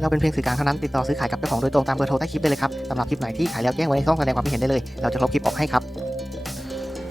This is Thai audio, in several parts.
เราเป็นเพียงสื่อกลางเท่านั้น ติดต่อซื้อขายกับเจ้าของโดยตรงตามเบอร์โทรใต้คลิปได้เลยครับสำหรับคลิปไหนที่ขายแล้วแจ้งไว้ในช่องแสดงความคิดเห็นได้เลย เราจะลบคลิปออกให้ครับ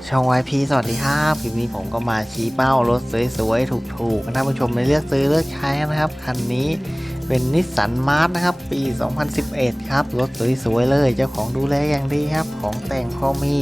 ช่อง YP สวัสดีครับคลิปนี้ผมก็มาชี้เป้ารถสวยๆถูกๆท่านผู้ชมไปเลือกซื้อเลือกใช้นะครับคันนี้เป็นนิสสันมาร์นะครับ ปี 2011 ครับ รถสวยๆเลย เจ้าของดูแลอย่างดีครับ ของแต่งพอมี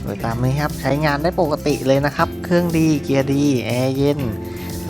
สวยตามนี้ครับ ใช้งานได้ปกติเลยนะครับ เครื่องดี เกียร์ดี แอร์เย็น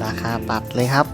ราคาตัดเลยครับ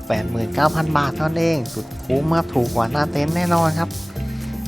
89,000 บาทเท่านั้นเอง สุดคุ้มครับถูกกว่าหน้าเต็นท์แน่นอนครับ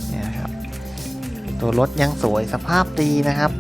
เนี่ยครับตัวรถยังสวยสภาพดีนะครับ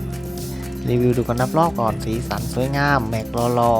รีวิวดูกันนับรอบก่อนสีสันสวยงามแม็กรอรอ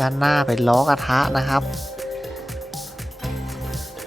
ด้านหน้าเป็นล้อกระทะนะครับ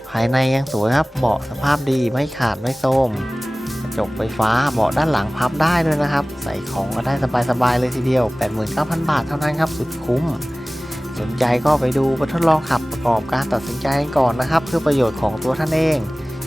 ภายในยังสวยครับ เบาะสภาพดีไม่ขาดไม่โทมกระจกไฟฟ้าเบาะด้านหลังพับได้ด้วยนะครับ ใส่ของก็ได้สบายๆเลยทีเดียว 89,000 บาทเท่านั้นครับ สุดคุ้ม สนใจก็ไปดูไปทดลองขับประกอบการตัดสินใจกันก่อนนะครับ เพื่อประโยชน์ของตัวท่านเอง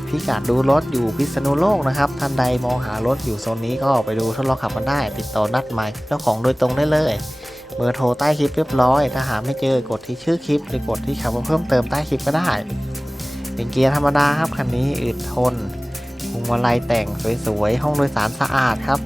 พิกัดดูรถอยู่พิษณุโลกนะครับ ท่านใดมองหารถอยู่โซนนี้ก็ไปดูทดลองขับกันได้ ติดต่อนัดหมายเจ้าของโดยตรงได้เลยเบอร์โทรใต้คลิปเรียบร้อย ถ้าหาไม่เจอกดที่ชื่อคลิป หรือกดที่คำว่าเพิ่มเติมใต้คลิปก็ได้ เป็นเกียร์ธรรมดาครับคันนี้อึดทนพวงมาลัยแต่งสวยๆห้องโดยสารสะอาดครับ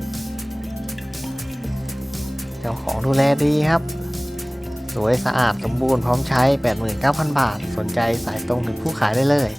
เจ้าของดูแลดีครับ สวยสะอาดสมบูรณ์พร้อมใช้ 89,000 บาท สนใจสายตรงถึงผู้ขายได้เลย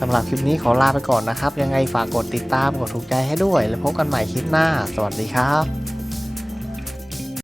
สำหรับคลิปนี้ขอลาไปก่อนนะครับ ยังไงฝากกดติดตามกดถูกใจให้ด้วย แล้วพบกันใหม่คลิปหน้า สวัสดีครับ